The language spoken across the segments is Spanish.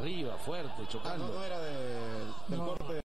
arriba, fuerte, Ah, no, chocando. no era de- del No. corte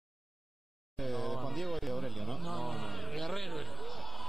de, de Juan Diego y de Aurelio, ¿no? No, no, Guerrero.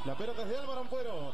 La pelota es de Álvaro Ampuero.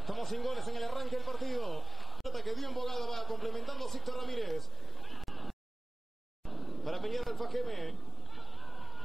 Estamos sin goles en el arranque del partido. Pelota que dio embogada va complementando Sixto Ramírez. Para Peñera Alfajeme.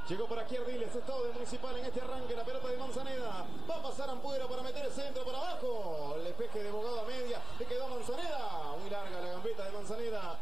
Llegó por aquí Ardiles, estado de Municipal en este arranque, la pelota de Manzaneda. Va a pasar Ampuero para meter el centro por abajo. El despeje de Bogado a media. Le quedó a Manzaneda. Muy larga la gambeta de Manzaneda.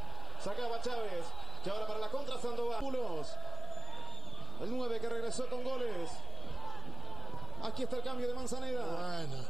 Sacaba Chávez. Y ahora para la contra Sandoval. Pulos. El 9 que regresó con goles. Aquí está el cambio de Manzaneda. Bueno.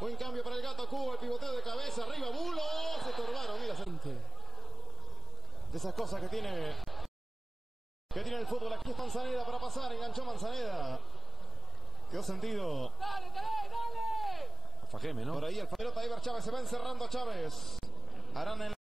Buen cambio para el gato Cuba, el pivoteo de cabeza, arriba, Bulos. Se estorbaron, mira. gente. De esas cosas que tiene que tiene el fútbol. Aquí está Manzaneda para pasar, enganchó Manzaneda. Quedó sentido. Fajeme, ¿no? Por ahí el pelota Iber Chávez se va encerrando a Chávez. Harán en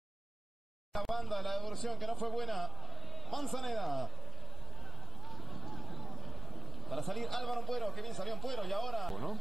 la banda la devolución que no fue buena. Manzaneda. Para salir Álvaro Ampuero, que bien salió Ampuero y ahora ¿no?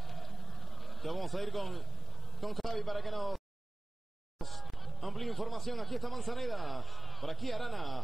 ya vamos a ir con, con Javi para que nos amplíe información. Aquí está Manzaneda. Por aquí Arana.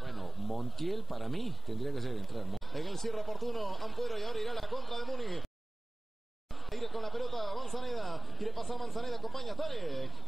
Bueno, Montiel para mí tendría que ser entrar. En el cierre oportuno, Ampuero y ahora irá la contra de Muni. Ir con la pelota, Manzaneda. Quiere pasar Manzaneda, acompaña a Tarek.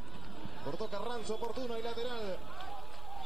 Cortó Carranzo, oportuno y lateral.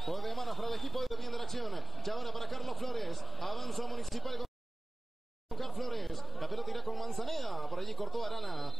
Juego de manos para el equipo de bien de la acción. Ya ahora para Carlos Flores. Avanza Municipal con Carlos Flores. La pelota irá con Manzaneda. Por allí cortó Arana.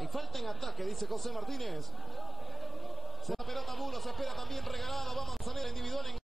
Y falta en ataque, dice José Martínez. Se da pelota Bulo, se espera también regalado. Va Manzaneda individual en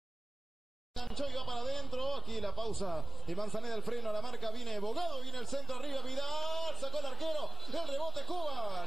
y va para adentro. Aquí la pausa. Y Manzaneda el freno a la marca. Viene Bogado. Viene el centro arriba. Vidal. Sacó el arquero. El rebote Cuba.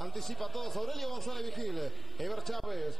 Anticipa a todos. Aurelio González Vigil. Ever Chávez.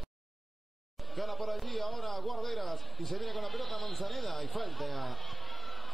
Gana por allí ahora Guarderas. Y se viene con la pelota Manzaneda. Y falta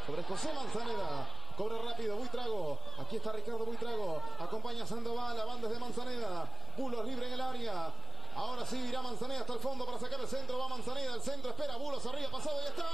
sobre José Manzaneda. Cobre rápido, Buitrago. Aquí está Ricardo Buitrago. Acompaña a Sandoval. La banda es de Manzaneda. Bulos libre en el área. Ahora sí irá Manzaneda hasta el fondo para sacar el centro. Va Manzaneda, el centro espera. Bulos arriba, pasado y está.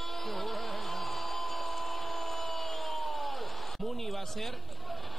Muni va a ser.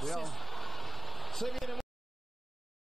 Cuidado. Se viene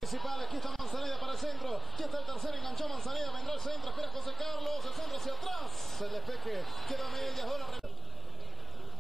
Municipal, aquí está Manzaneda para el centro. Aquí está el tercero, enganchó Manzaneda, vendrá el centro, espera José Carlos, el centro hacia atrás. El despeje queda a medias horas.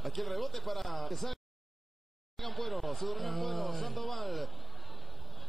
Aquí el rebote para que salga Ampuero, se durmió Ampuero, Sandoval.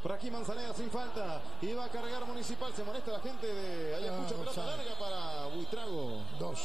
Por aquí Manzaneda sin falta. Y va a cargar Municipal. Se molesta la gente de Ayacucho. Ah, pelota offside. larga para Buitrago. Dos.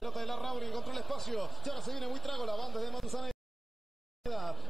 Pelota de la Rauri, encontró el espacio. Y ahora se viene Buitrago, la banda es de Manzaneda.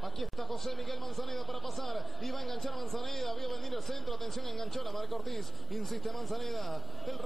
Aquí está José Miguel Manzaneda para pasar. Y va a enganchar Manzaneda. Vio venir el centro. Atención, enganchó la marca Ortiz. Insiste Manzaneda.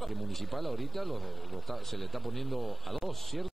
El Municipal ahorita lo- lo está- se le está poniendo a dos, ¿cierto?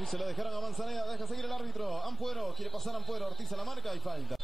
Y se lo dejaron a Manzaneda. Deja seguir el árbitro. Ampuero. Quiere pasar Ampuero. Ortiz a la marca y falta.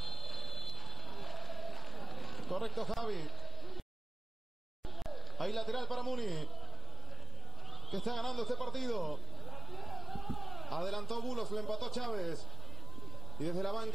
Correcto, Javi. Ahí lateral para Muni. Que está ganando este partido. Adelantó Bulos, lo empató Chávez. Y desde la banca.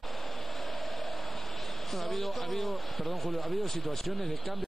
No, ha habido, ha habido, perdón Julio, ha habido situaciones de cambio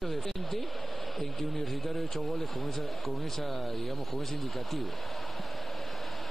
de frente en que Universitario ha hecho goles con esa, con esa, digamos, con ese indicativo.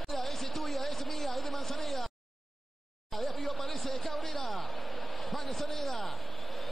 Esa es tuya, es mía, es de Manzaneda. De arriba aparece Cabrera. Manzaneda.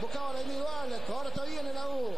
Buscaba la individual. Ahora está bien en la U.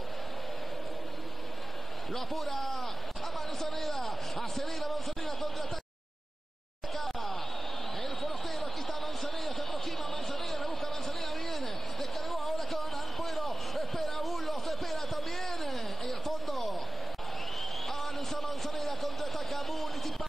Lo apura a Manzaneda. Acelera Manzaneda contra ataque. El forastero, aquí está Manzaneda, se aproxima Manzaneda, le busca Manzaneda, viene, descargó ahora con Ampuero, espera Bulos, espera también, en el fondo, avanza Manzaneda, contraataca Municipal,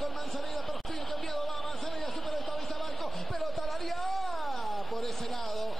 con Manzaneda, perfil cambiado, va Manzaneda, supera esta vez a Banco, pelota al área, por ese lado,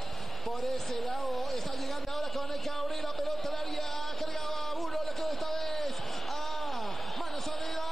por ese lado, está llegando ahora con el Cabrera, pelota al área, cargaba Bulo, le quedó esta vez a Manzaneda,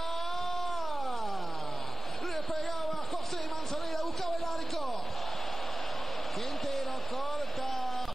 le pegaba José Manzaneda, buscaba el arco, Quintero corta,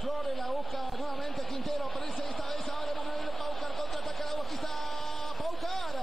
Flores la busca nuevamente Quintero, aparece esta vez ahora Manuel Paucar contraataca aquí está Paucar.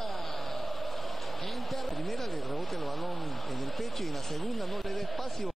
Inter primera le rebote el balón en el pecho y en la segunda no le da espacio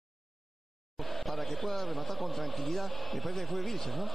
para que pueda rematar con tranquilidad. Me parece que fue Vilches, ¿no?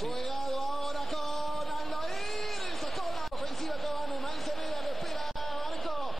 Cuidado ahora con Aldair. Sacó la ofensiva con Manzaneda. Le espera Marco.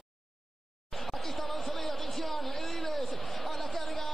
Aquí está Manzaneda. Atención. Ediles a la carga.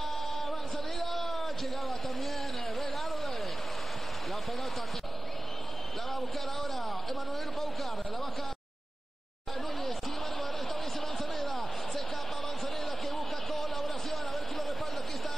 Manzaneda. Llegaba también eh, Velarde. La pelota que la va a buscar ahora. Emanuel va a buscar. La baja Núñez. Sin embargo, ahora establece Manzaneda. Se escapa Manzaneda que busca colaboración. A ver quién lo respalda. Aquí está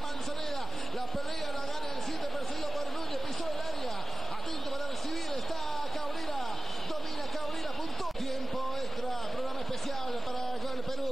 Manzaneda. La pelea la gana el 7 perseguido por Núñez. Pisó el área. Atento para recibir. Está Cabrera. Domina Cabrera. Punto. Tiempo extra. Programa especial para Gol Perú.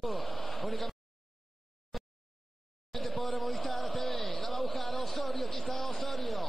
Únicamente por Movistar TV. La va a buscar Osorio. Aquí está Osorio.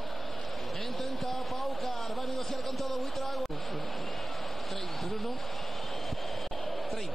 Intenta Paucar. Va a negociar con todo Buitrago. 30. Pero no. 30.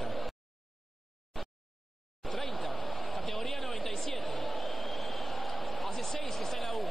30, categoría 97. Hace 6 que está en la U.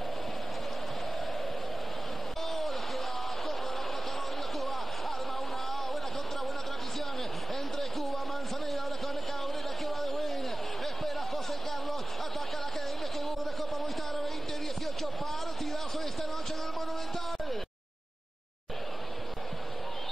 Oh, le queda corta la pelota Rodrigo Cuba. Arma una buena contra, buena transición entre Cuba, Manzanera, ahora con Cabrera que va de win. Espera José Carlos, ataca la academia que hubo de Copa Movistar 2018. Partidazo esta noche en el Monumental.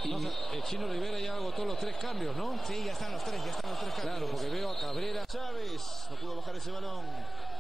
Y el Chino Rivera ya agotó los tres cambios, ¿no? Sí, ya están los tres, ya están los tres cambios. Claro, porque veo a Cabrera. Chávez no pudo bajar ese balón.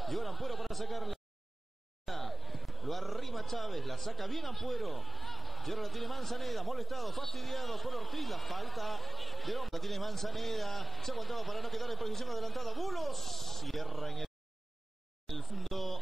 Y ahora Ampuero para sacarla. Lo arrima Chávez, la saca bien Ampuero. Y ahora la tiene Manzaneda, molestado, fastidiado por Ortiz. La falta de hombre. La tiene Manzaneda. Se ha aguantado para no quedar en posición adelantada. Bulos. Cierra en el, el fondo.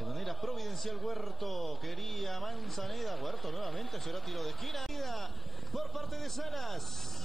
De manera providencial Huerto. Quería Manzaneda. Huerto nuevamente. Será tiro de esquina. Por parte de Salas.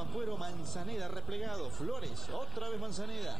Ampuero, Manzaneda replegado, Flores, otra vez Manzaneda.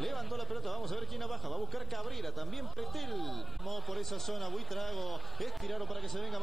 Levantó la pelota, vamos a ver quién la baja. Va a buscar Cabrera, también Pretel. No por esa zona, Buitrago. Estiraron para que se venga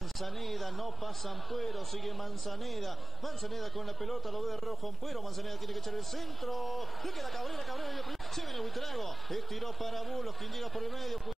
Manzaneda. No pasa Ampuero, sigue Manzaneda. Manzaneda con la pelota, lo ve de rojo Ampuero. Manzaneda tiene que echar el centro. Le queda Cabrera, Cabrera. Se viene Buitrago. Estiró para Bulos, quien llega por el medio.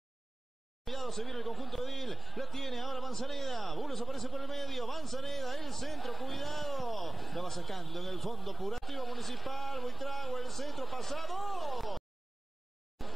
Cuidado, se viene el conjunto de Dil. La tiene ahora Manzaneda. Bulos aparece por el medio. Manzaneda, el centro, cuidado. La va sacando en el fondo. Purativa Municipal. Buitrago, el centro pasado.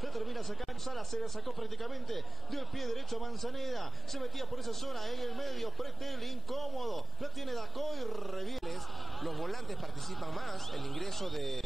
La termina sacando. Sala se la sacó prácticamente. Dio el pie derecho a Manzaneda. Se metía por esa zona en el medio. Pretel, incómodo. La tiene Dacoy. Reviene. Los volantes participan más. El ingreso de,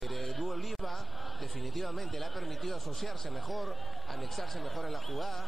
de, de Oliva definitivamente le ha permitido asociarse mejor, anexarse mejor en la jugada.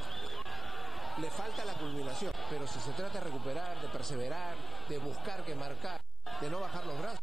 Le falta la culminación, pero si se trata de recuperar, de perseverar, de buscar que marcar, de no bajar los brazos,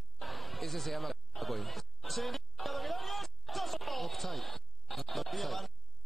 ese se llama apoyo.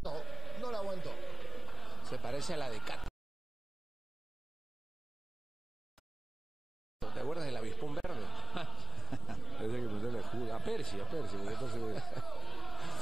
No, no la aguantó. Se parece a la de Cat. ¿Te acuerdas del avispón verde? Que. A Percy, a Percy, porque entonces.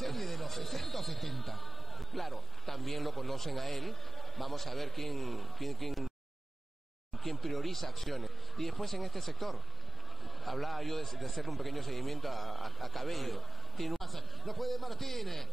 Serie de los 60 o 70. Claro, también lo conocen a él. Vamos a ver quién, quién, quién, quién prioriza acciones. Y después en este sector, hablaba yo de, de hacer un pequeño seguimiento a, a- a Cabello. Tiene un- No puede Martínez.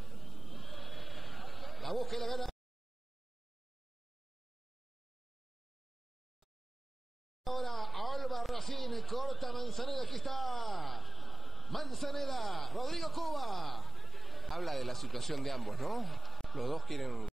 La busca y la gana. Ahora Alba Racine, corta Manzaneda, aquí está. Manzaneda, Rodrigo Cuba. Habla de la situación de ambos, ¿no? Los dos quieren,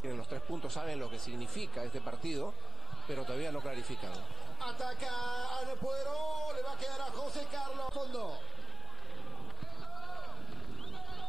quieren los tres puntos, saben lo que significa este partido, pero todavía no clarifican. Ataca al Puero, le va a quedar a José Carlos Fondo.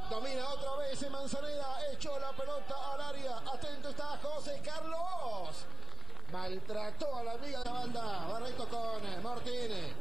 Domina otra vez en Manzaneda, echó la pelota al área. Atento está José Carlos. Maltrató a la amiga de la banda. Barreto con Martínez.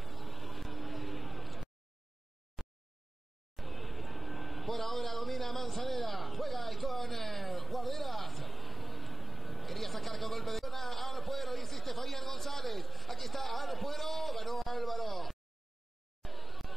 Ahora domina Manzaneda. Juega ahí con eh, Guarderas. Quería sacar con golpe de zona al Puero, insiste Fabián González. Aquí está al Puero, ganó Álvaro.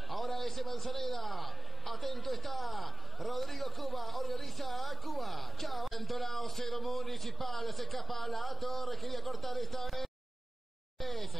Ahora ese Manzaneda. Atento está Rodrigo Cuba, organiza a Cuba. Chao. Entonado cero municipal, se escapa a la torre, quería cortar esta vez.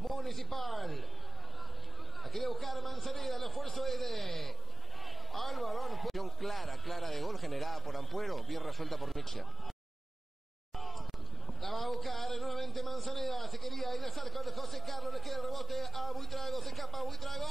Municipal. La quería buscar Manzaneda, el esfuerzo es de Puede- Acción clara, clara de gol generada por Ampuero, bien resuelta por Mixia. La va a buscar nuevamente Manzaneda. Se quería ingresar con José Carlos. Le queda el rebote a Buitrago. Se escapa Buitrago.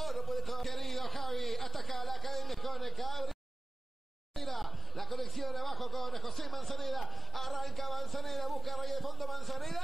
Querido Javi. Ataca la academia con Cabrera. La conexión abajo con José Manzaneda. Arranca Manzaneda. Busca raya de fondo Manzaneda.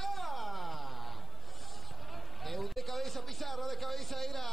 De, de cabeza Pizarro. De cabeza era.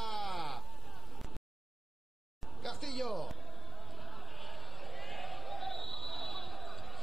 Castillo.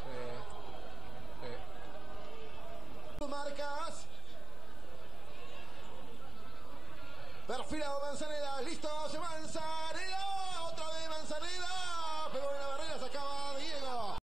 Sí. Sí. Marcas. Perfilado Manzaneda, listo, se Manzaneda, otra vez Manzaneda, pegó en la barrera, se acaba Diego.